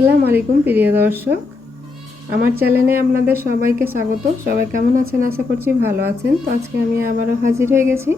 আসসালামু আলাইকুম, প্রিয় দর্শক। আমার চ্যানেলে আপনাদের সবাইকে স্বাগত। সবাই কেমন আছেন? আশা করছি ভালো আছেন। তো আজকে আমি আবারও হাজির হয়ে গেছি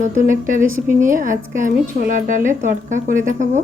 নতুন একটা রেসিপি নিয়ে। আজকে আমি ছোলার ডালের তড়কা করে দেখাবো।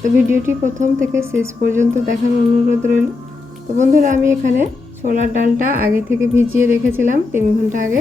তো ভিডিওটি প্রথম থেকে শেষ পর্যন্ত দেখার অনুরোধ রইল। তো বন্ধুরা, আমি এখানে ছোলার ডালটা আগে থেকে ভিজিয়ে রেখেছিলাম তিন ঘণ্টা আগে।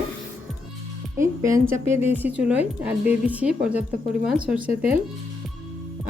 এই প্যান চাপিয়ে দিয়েছি চুলোয় আর দিয়ে দিচ্ছি পর্যাপ্ত পরিমাণ সর্ষে তেল।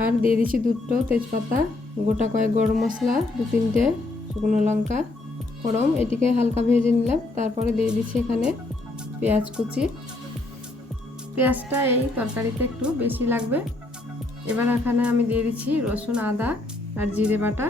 আর দিয়ে দিচ্ছি দুটো তেজপাতা। গোটা কয়েক গরম মশলা দু তিনটে শুকনো লঙ্কা, গরম এটিকে হালকা ভেজে নিলাম। তারপরে দিয়ে দিচ্ছি এখানে পেঁয়াজ কুচি। পেঁয়াজটা এই তরকারিতে একটু বেশি লাগবে। এবার এখানে আমি দিয়ে দিচ্ছি রসুন, আদা আর জিরে বাটা।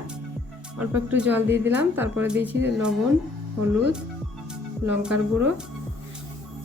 অল্প একটু জল দিয়ে দিলাম। তারপরে দিয়েছি লবণ, হলুদ, লঙ্কার গুঁড়ো,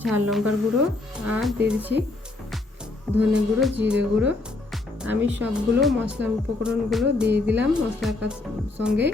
ঝাল লঙ্কার গুঁড়ো। আর দিয়ে দিচ্ছি ধনে গুঁড়ো, জিরে গুঁড়ো। আমি সবগুলো মশলার উপকরণগুলো দিয়ে দিলাম মশলার সঙ্গে।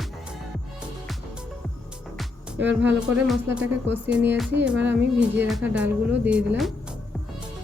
এবার ভালো করে মশলাটাকে কষিয়ে নিয়েছি। এবার আমি ভিজিয়ে রাখা ডালগুলো দিয়ে দিলাম।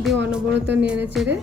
দিয়ে অনবরত নেড়ে চেড়ে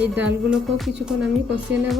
এই ডালগুলোকেও কিছুক্ষণ আমি কষিয়ে নেব।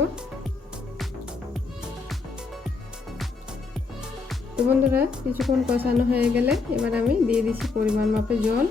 তো বন্ধুরা, কিছুক্ষণ কষানো হয়ে গেলে এবার আমি দিয়ে দিচ্ছি পরিমাণ মাপে জল।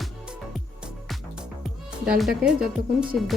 ডালটাকে যতক্ষণ সিদ্ধ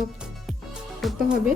করতে হবে।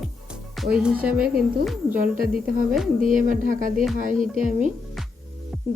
ওই হিসাবে কিন্তু জলটা দিতে হবে। দিয়ে এবার ঢাকা দিয়ে হাই হিটে আমি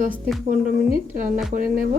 দশ থেকে পনেরো মিনিট রান্না করে নেব।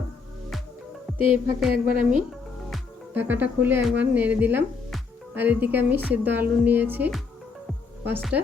তো এই ফাঁকে একবার আমি ঢাকাটা খুলে একবার নেড়ে দিলাম। আর এদিকে আমি সেদ্ধ আলু নিয়েছি। পাঁচটা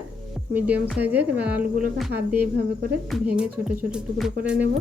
মিডিয়াম সাইজের এবার আলুগুলোকে হাত দিয়ে এভাবে করে ভেঙে ছোট ছোট টুকরো করে নেব।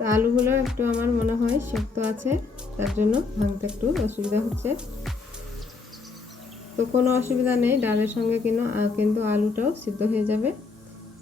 তো আলুগুলো একটু আমার মনে হয় শক্ত আছে, তার জন্য ভাঙতে একটু অসুবিধা হচ্ছে। তো কোনো অসুবিধা নেই, ডালের সঙ্গে কিন্তু কিন্তু আলুটাও সিদ্ধ হয়ে যাবে।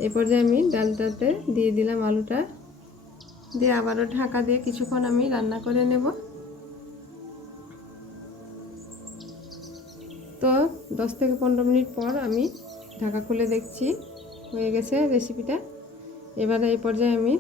এ পর্যায়ে আমি ডালটাতে দিয়ে দিলাম আলুটা। দিয়ে আবারও ঢাকা দিয়ে কিছুক্ষণ আমি রান্না করে নেব। তো দশ থেকে পনেরো মিনিট পর আমি ঢাকা খুলে দেখছি, হয়ে গেছে রেসিপিটা এবারে এই পর্যায়ে আমি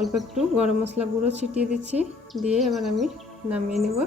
অল্প একটু গরম মশলা গুঁড়ো ছিটিয়ে দিচ্ছি, দিয়ে এবার আমি নামিয়ে নেব।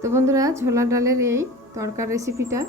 তো বন্ধুরা ছোলা ডালের এই তরকার রেসিপিটা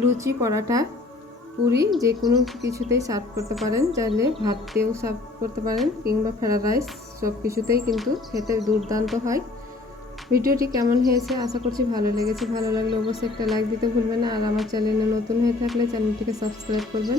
লুচি পরাঠা পুরি, যে কোনো কিছুতেই সার্ভ করতে পারেন। চাইলে ভাত দিয়েও সার্ভ করতে পারেন, কিংবা ফ্রায়েড রাইস সব কিছুতেই কিন্তু খেতে দুর্দান্ত হয়। ভিডিওটি কেমন হয়েছে আশা করছি ভালো লেগেছে। ভালো লাগলে অবশ্যই একটা লাইক দিতে ভুলবেন না। আর আমার চ্যানেলে নতুন হয়ে থাকলে চ্যানেলটিকে সাবস্ক্রাইব করবেন।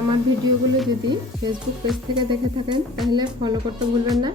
আমার ভিডিওগুলো যদি ফেসবুক পেজ থেকে দেখে থাকেন, তাহলে ফলো করতে ভুলবেন না।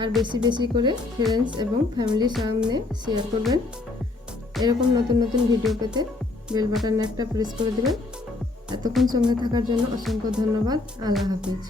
আর বেশি বেশি করে ফ্রেন্ডস এবং ফ্যামিলির সামনে শেয়ার করবেন। এরকম নতুন নতুন ভিডিও পেতে বেল বাটন একটা প্রেস করে দেবেন। এতক্ষণ সঙ্গে থাকার জন্য অসংখ্য ধন্যবাদ। আল্লাহ হাফিজ।